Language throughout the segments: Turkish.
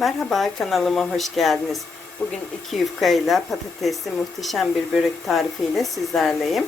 Merhaba kanalıma hoş geldiniz. Bugün iki yufkayla patatesli muhteşem bir börek tarifiyle sizlerleyim.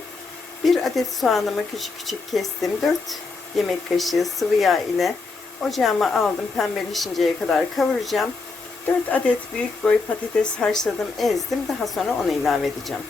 Bir adet soğanımı küçük küçük kestim. 4 yemek kaşığı sıvı yağ ile ocağıma aldım. Pembeleşinceye kadar kavuracağım. 4 adet büyük boy patates haşladım, ezdim. Daha sonra onu ilave edeceğim.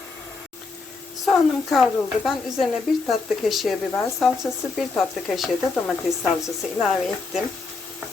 Soğanım kavruldu. Ben üzerine bir tatlı kaşığı biber salçası, bir tatlı kaşığı da domates salçası ilave ettim.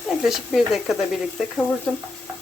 Yaklaşık bir dakikada birlikte kavurdum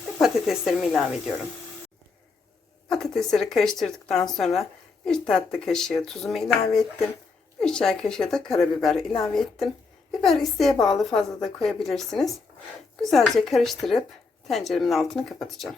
ve patateslerimi ilave ediyorum. Patatesleri karıştırdıktan sonra bir tatlı kaşığı tuzumu ilave ettim. Bir çay kaşığı da karabiber ilave ettim. Biber isteğe bağlı fazla da koyabilirsiniz. Güzelce karıştırıp tenceremin altını kapatacağım.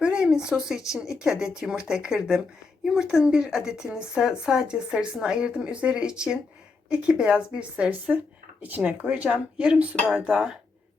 Böreğimin sosu için 2 adet yumurta kırdım. Yumurtanın bir adetini sadece sarısını ayırdım. Üzeri için 2 beyaz bir sarısı içine koyacağım. Yarım su bardağı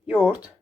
yoğurt,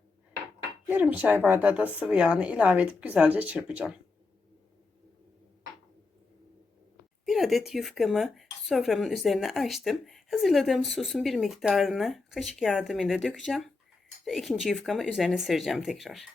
yarım çay bardağı da sıvı yağını ilave edip güzelce çırpacağım. Bir adet yufkamı soframın üzerine açtım. Hazırladığım sosun bir miktarını kaşık yardımıyla dökeceğim. Ve ikinci yufkamı üzerine sereceğim tekrar.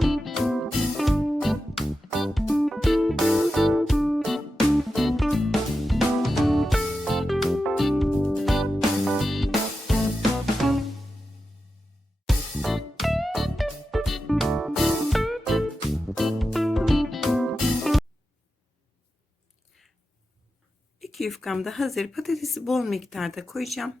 İki yufkam da hazır. Patatesi bol miktarda koyacağım.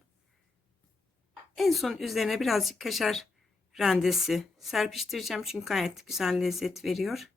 En son üzerine birazcık kaşar rendesi serpiştireceğim. Çünkü gayet güzel lezzet veriyor.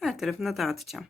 Her tarafına dağıtacağım.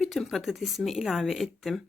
Bütün patatesimi ilave ettim.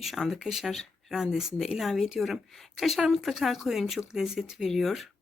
Şu anda kaşar rendesini de ilave ediyorum. Kaşar mutlaka koyun çok lezzet veriyor.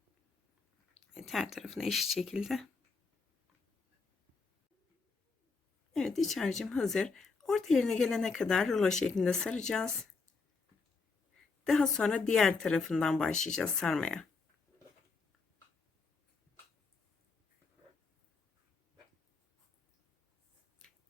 Evet, her tarafına eşit şekilde. Evet iç harcım hazır. Orta yerine gelene kadar rulo şeklinde saracağız. Daha sonra diğer tarafından başlayacağız sarmaya.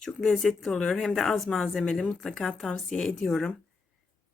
Çok lezzetli oluyor. Hem de az malzemeli. Mutlaka tavsiye ediyorum.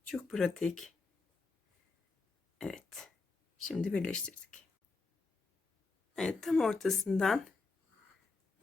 Çok pratik. Evet. Şimdi birleştirdik. Evet tam ortasından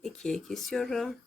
ikiye kesiyorum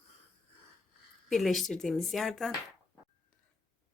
birleştirdiğimiz yerden.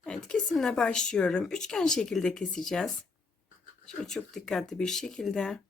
Evet kesimle başlıyorum. Üçgen şekilde keseceğiz. Şöyle çok dikkatli bir şekilde.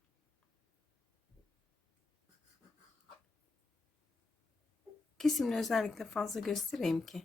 Kesimini özellikle fazla göstereyim ki.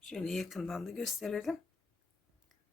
Şöyle yakından da gösterelim.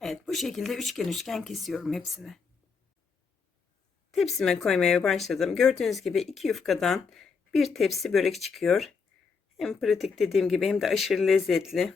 Evet bu şekilde üçgen üçgen kesiyorum hepsini. Tepsime koymaya başladım. Gördüğünüz gibi iki yufkadan bir tepsi börek çıkıyor. Hem pratik dediğim gibi hem de aşırı lezzetli.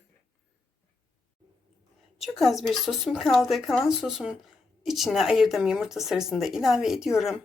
Çok az bir sosum kaldı. Kalan sosun içine ayırdığım yumurta sarısını da ilave ediyorum.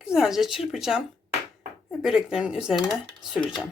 Güzelce çırpacağım ve böreklerimin üzerine süreceğim.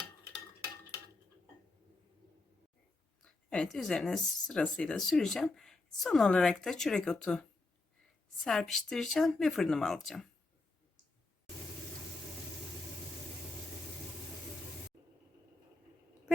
Evet üzerine sırasıyla süreceğim. Son olarak da çörek otu serpiştireceğim ve fırınıma alacağım.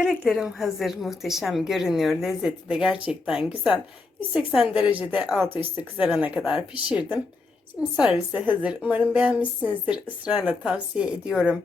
Böreklerim hazır, muhteşem görünüyor. Lezzeti de gerçekten güzel. 180 derecede altı üstü kızarana kadar pişirdim. Şimdi servise hazır. Umarım beğenmişsinizdir. Israrla tavsiye ediyorum.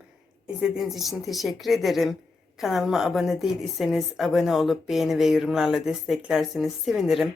İzlediğiniz için teşekkür ederim. Kanalıma abone değilseniz abone olup beğeni ve yorumlarla desteklerseniz sevinirim.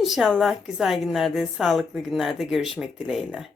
İnşallah güzel günlerde, sağlıklı günlerde görüşmek dileğiyle.